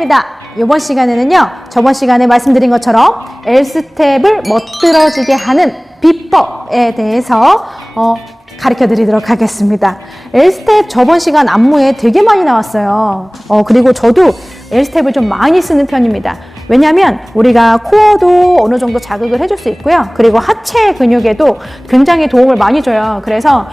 시간입니다. 이번 시간에는요, 저번 시간에 말씀드린 것처럼 L스텝을 멋들어지게 하는 비법에 대해서 어, 가르쳐 드리도록 하겠습니다. L스텝 저번 시간 안무에 되게 많이 나왔어요. 어, 그리고 저도 L스텝을 좀 많이 쓰는 편입니다. 왜냐하면 우리가 코어도 어느 정도 자극을 해줄 수 있고요. 그리고 하체 근육에도 굉장히 도움을 많이 줘요. 그래서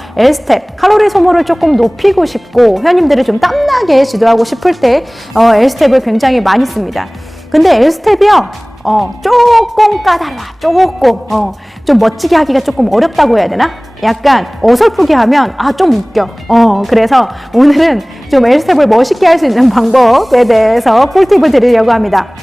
L스텝, 칼로리 소모를 조금 높이고 싶고 회원님들을 좀 땀나게 지도하고 싶을 때 어, L스텝을 굉장히 많이 씁니다. 근데 L스텝이요. 어, 조금 까다로워. 조금. 어, 좀 멋지게 하기가 조금 어렵다고 해야 되나? 약간 어설프게 하면, 아, 좀 웃겨. 어, 그래서 오늘은 좀 L스텝을 멋있게 할 수 있는 방법에 대해서 꿀팁을 드리려고 합니다.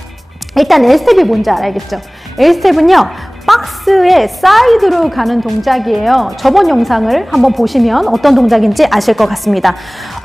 일단 L스텝이 뭔지 알아야겠죠? L스텝은요, 박스의 사이드로 가는 동작이에요. 저번 영상을 한번 보시면 어떤 동작인지 아실 것 같습니다.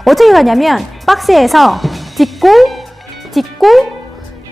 어떻게 가냐면, 박스에서 딛고, 딛고,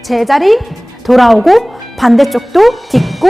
제자리, 돌아오고, 반대쪽도 딛고,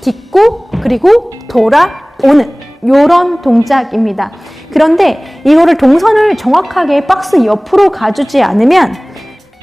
딛고, 그리고 돌아오는 요런 동작입니다. 그런데 이거를 동선을 정확하게 박스 옆으로 가주지 않으면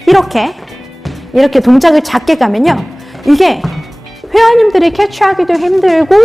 이렇게 이렇게 동작을 작게 가면요. 이게 회원님들이 캐치하기도 힘들고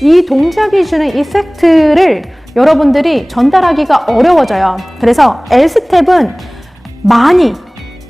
이 동작이 주는 이펙트를 여러분들이 전달하기가 어려워져요. 그래서 L스텝은 많이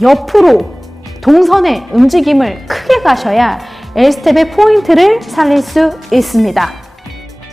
옆으로 동선의 움직임을 크게 가셔야 L스텝의 포인트를 살릴 수 있습니다.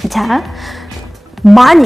자, 많이,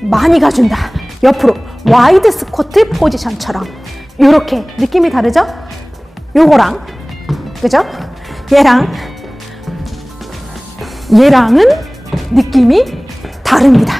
많이 가준다. 옆으로 와이드 스쿼트 포지션처럼 이렇게 느낌이 다르죠? 요거랑 그죠? 얘랑 얘랑은 느낌이 다릅니다.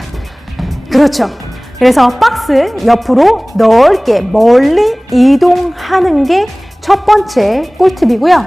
그렇죠. 그래서 박스 옆으로 넓게 멀리 이동하는 게 첫 번째 꿀팁이고요.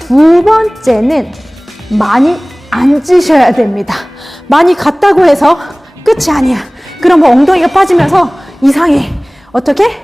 두 번째는 많이 앉으셔야 됩니다. 많이 갔다고 해서 끝이 아니야. 그러면 엉덩이가 빠지면서 이상해. 어떻게?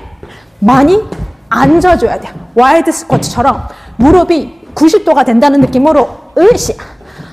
많이 앉아줘야 돼요. 와이드 스쿼트처럼 무릎이 90도가 된다는 느낌으로 으쌰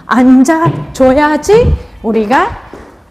앉아줘야지 우리가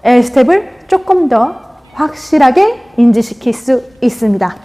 L스텝을 조금 더 확실하게 인지시킬 수 있습니다.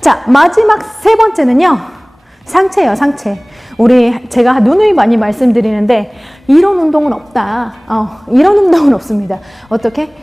자, 마지막 세 번째는요. 상체예요, 상체. 우리 제가 누누이 많이 말씀드리는데 이런 운동은 없다. 어, 이런 운동은 없습니다. 어떻게?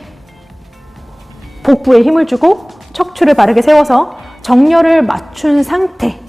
복부에 힘을 주고 척추를 바르게 세워서 정렬을 맞춘 상태.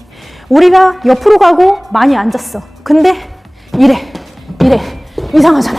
우리가 옆으로 가고 많이 앉았어. 근데 이래, 이래. 이상하잖아.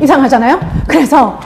이상하잖아요? 그래서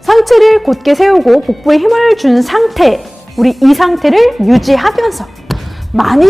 상체를 곧게 세우고 복부에 힘을 준 상태. 우리 이 상태를 유지하면서 많이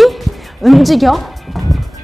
움직여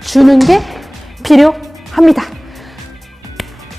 주는 게 필요합니다.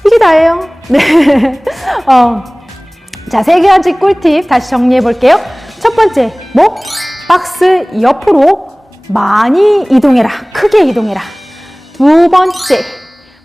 이게 다예요. 네. 어, 자, 세 가지 꿀팁 다시 정리해 볼게요. 첫 번째, 뭐? 박스 옆으로 많이 이동해라. 크게 이동해라. 두 번째,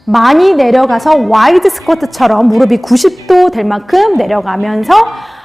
많이 내려가서 와이드 스쿼트처럼 무릎이 90도 될 만큼 내려가면서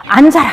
앉아라.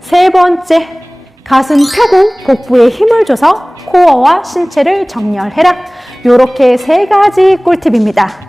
세 번째, 가슴 펴고 복부에 힘을 줘서 코어와 신체를 정렬해라. 이렇게 세 가지 꿀팁입니다.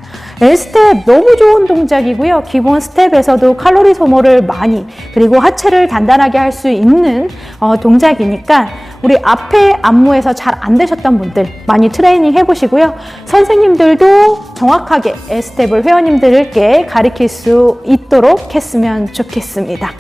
L스텝 너무 좋은 동작이고요. 기본 스텝에서도 칼로리 소모를 많이 그리고 하체를 단단하게 할 수 있는 어, 동작이니까 우리 앞에 안무에서 잘 안 되셨던 분들 많이 트레이닝 해보시고요. 선생님들도 정확하게 L스텝을 회원님들께 가르칠 수 있도록 했으면 좋겠습니다.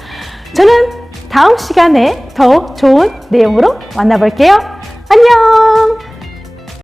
저는 다음 시간에 더 좋은 내용으로 만나볼게요. 안녕!